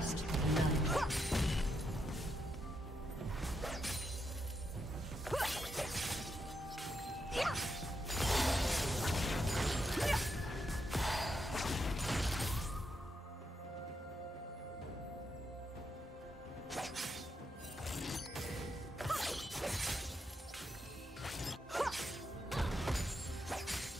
First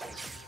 you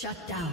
Shut down.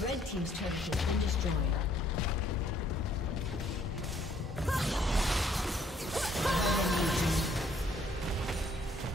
Red Team's turret destroyed.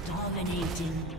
Dominating.